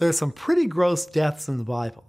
There's some pretty gross deaths in the Bible,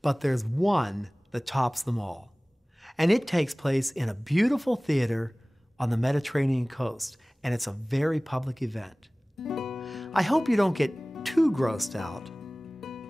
but there's one that tops them all. And it takes place in a beautiful theater on the Mediterranean coast, and it's a very public event. I hope you don't get too grossed out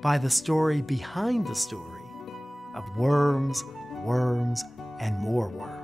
by the story behind the story of worms, worms, and more worms.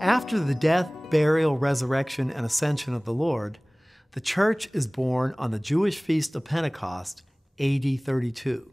After the death, burial, resurrection, and ascension of the Lord, the church is born on the Jewish feast of Pentecost, AD 32.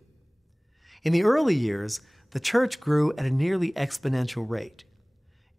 In the early years, the church grew at a nearly exponential rate.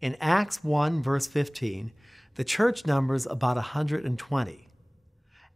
In Acts 1, verse 15, the church numbers about 120.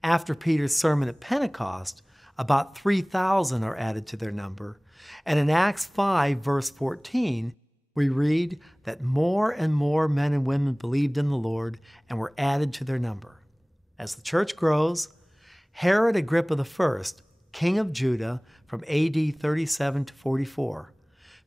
After Peter's sermon at Pentecost, about 3,000 are added to their number. And in Acts 5, verse 14, we read that more and more men and women believed in the Lord and were added to their number. As the church grows, Herod Agrippa I, king of Judah from AD 37 to 44,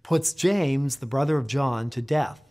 puts James, the brother of John, to death,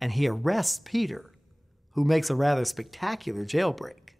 and he arrests Peter, who makes a rather spectacular jailbreak.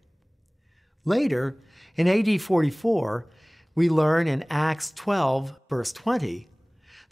Later, in AD 44, we learn in Acts 12, verse 20,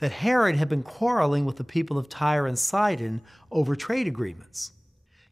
that Herod had been quarreling with the people of Tyre and Sidon over trade agreements.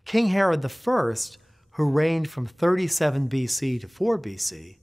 King Herod I, who reigned from 37 BC to 4 BC,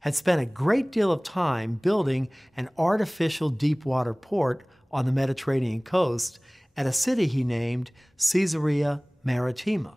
had spent a great deal of time building an artificial deep water port on the Mediterranean coast at a city he named Caesarea Maritima.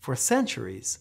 For centuries,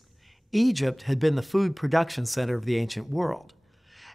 Egypt had been the food production center of the ancient world,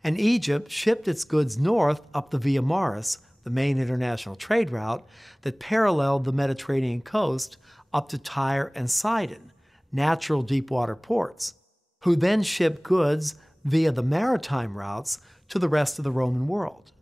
and Egypt shipped its goods north up the Via Maris the main international trade route that paralleled the Mediterranean coast up to Tyre and Sidon, natural deep-water ports, who then shipped goods via the maritime routes to the rest of the Roman world.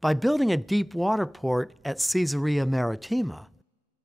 By building a deep water port at Caesarea Maritima,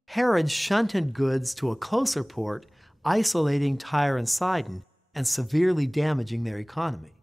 Herod shunted goods to a closer port, isolating Tyre and Sidon and severely damaging their economy.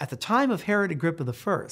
At the time of Herod Agrippa I,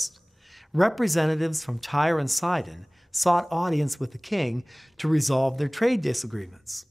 representatives from Tyre and Sidon sought audience with the king to resolve their trade disagreements.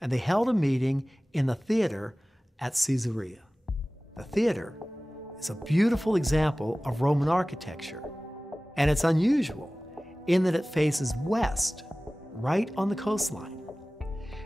And they held a meeting in the theater at Caesarea. The theater is a beautiful example of Roman architecture, and it's unusual in that it faces west, right on the coastline.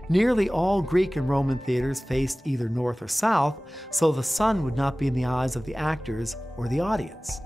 Nearly all Greek and Roman theaters faced either north or south, so the sun would not be in the eyes of the actors or the audience.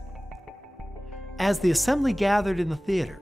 As the assembly gathered in the theater,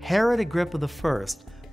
Herod Agrippa I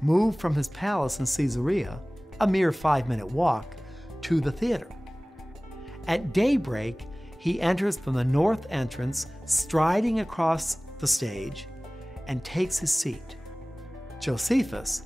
moved from his palace in Caesarea, a mere five minute walk, to the theater. At daybreak, he enters from the north entrance, striding across the stage, and takes his seat. Josephus,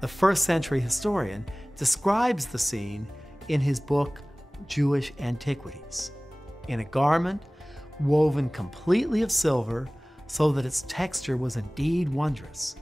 the first century historian, describes the scene in his book Jewish Antiquities. In a garment woven completely of silver, so that its texture was indeed wondrous.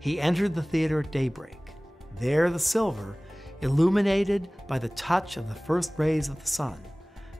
He entered the theater at daybreak. There the silver, illuminated by the touch of the first rays of the sun,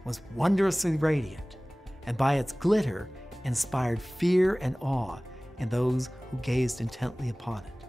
was wondrously radiant, and by its glitter inspired fear and awe in those who gazed intently upon it.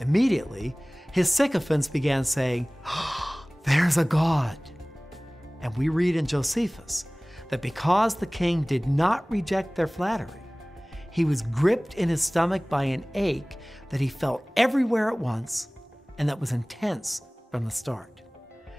Immediately, his sycophants began saying, oh, There's a God! And we read in Josephus that because the king did not reject their flattery, he was gripped in his stomach by an ache that he felt everywhere at once and that was intense from the start.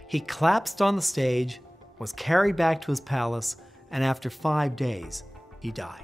He collapsed on the stage, was carried back to his palace, and after five days, he died.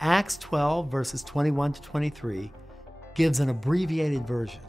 Acts 12, verses 21 to 23, gives an abbreviated version.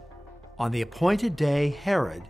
On the appointed day, Herod,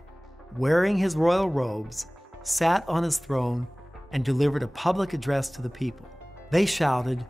wearing his royal robes, sat on his throne and delivered a public address to the people. They shouted,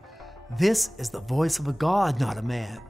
This is the voice of a God, not a man.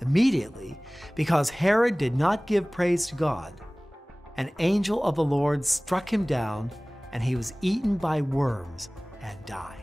Immediately, because Herod did not give praise to God, an angel of the Lord struck him down, and he was eaten by worms and died.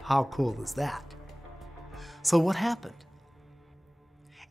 How cool is that? So, what happened?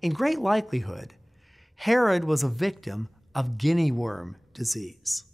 In great likelihood, Herod was a victim of guinea worm disease.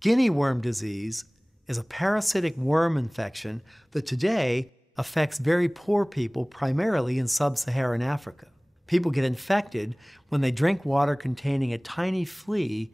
Guinea worm disease is a parasitic worm infection that today affects very poor people primarily in sub Saharan Africa. People get infected when they drink water containing a tiny flea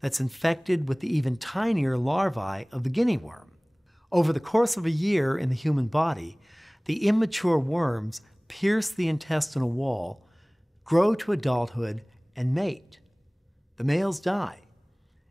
that's infected with the even tinier larvae of the guinea worm. Over the course of a year in the human body, the immature worms pierce the intestinal wall, grow to adulthood, and mate. The males die,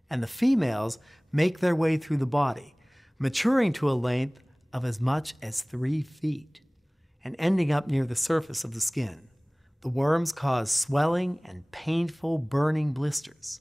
and the females make their way through the body, maturing to a length of as much as three feet and ending up near the surface of the skin. The worms cause swelling and painful burning blisters.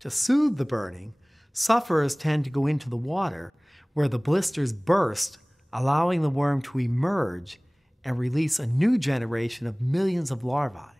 To soothe the burning, sufferers tend to go into the water where the blisters burst, allowing the worm to emerge and release a new generation of millions of larvae.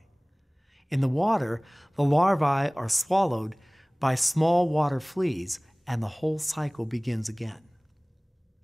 In the water, the larvae are swallowed by small water fleas, and the whole cycle begins again.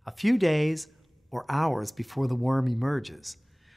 A few days or hours before the worm emerges,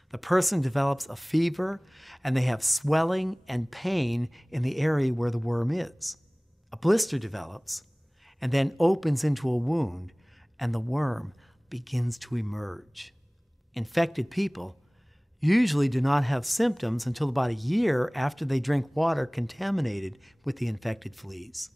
the person develops a fever and they have swelling and pain in the area where the worm is. A blister develops and then opens into a wound, and the worm begins to emerge. Infected people usually do not have symptoms until about a year after they drink water contaminated with the infected fleas.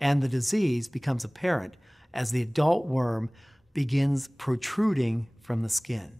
And the disease becomes apparent as the adult worm begins protruding from the skin.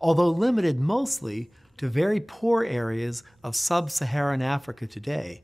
Although limited mostly to very poor areas of sub Saharan Africa today,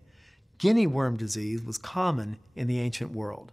guinea worm disease was common in the ancient world.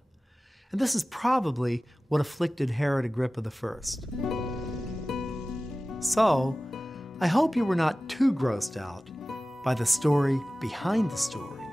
And this is probably what afflicted Herod Agrippa I. So, I hope you were not too grossed out by the story behind the story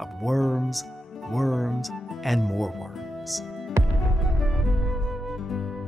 of worms, worms, and more worms.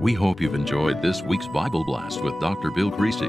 We hope you've enjoyed this week's Bible Blast with Dr. Bill Creasy.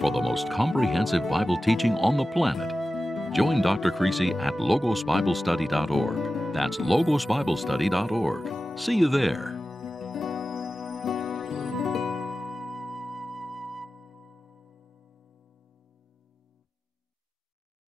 For the most comprehensive Bible teaching on the planet, join Dr. Creasy at logosbiblestudy.org. That's logosbiblestudy.org. See you there.